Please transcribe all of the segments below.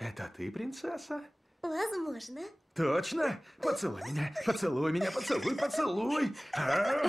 Это ты, принцесса? Возможно. Точно? Поцелуй меня, поцелуй меня, поцелуй, поцелуй. А?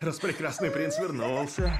Распрекрасный принц вернулся.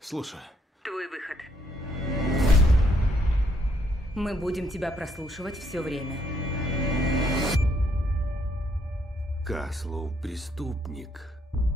Слушай, Твой выход. Мы будем тебя прослушивать все время. Каслоу преступник.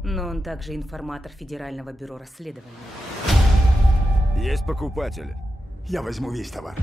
Но он также информатор Федерального бюро расследований. Есть покупатель. Я возьму весь товар.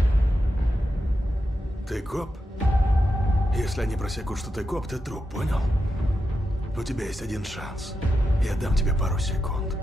ты коп? Если они просекут, что ты коп, ты труп, понял? У тебя есть один шанс. Я дам тебе пару секунд.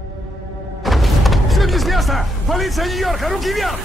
Шлюхи с места! Полиция Нью-Йорка, руки вверх!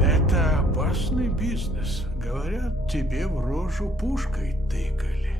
Это опасный бизнес. Говорят, тебе в рожу пушкой тыкали.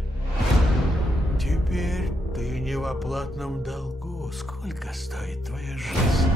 Теперь ты не в оплатном долгу. Сколько стоит твоя жизнь?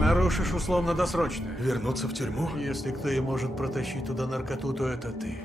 Нарушишь условно-досрочно. Вернуться в тюрьму? Если кто и может протащить туда наркоту, то это ты.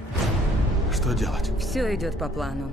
Что делать? Все идет по плану.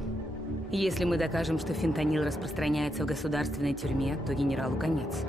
Если мы докажем, что фентанил распространяется в государственной тюрьме, то генералу конец.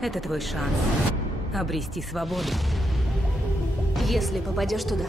Это твой шанс обрести свободу. Если попадешь туда,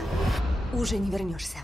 уже не вернешься.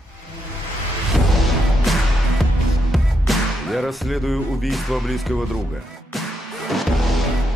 Я расследую убийство близкого друга.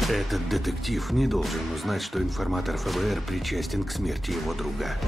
Этот детектив не должен узнать, что информатор ФБР причастен к смерти его друга.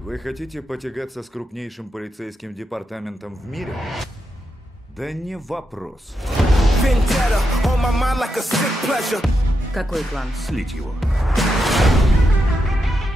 Вы хотите потягаться с крупнейшим полицейским департаментом в мире? Да не вопрос. Какой план? Слить его.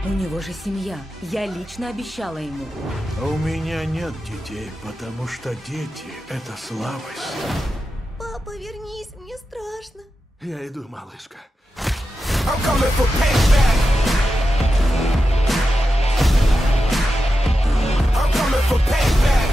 У него же семья. Я лично обещала ему. А у меня нет детей, потому что дети — это слабость. Папа, вернись, мне страшно. Я иду, малышка. I'm coming for payback. I'm coming for payback.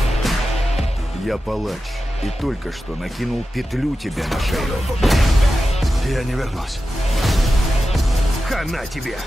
Я палач и только что накинул петлю тебе на шею. Я не вернусь. Хана тебе!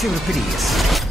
surpresa.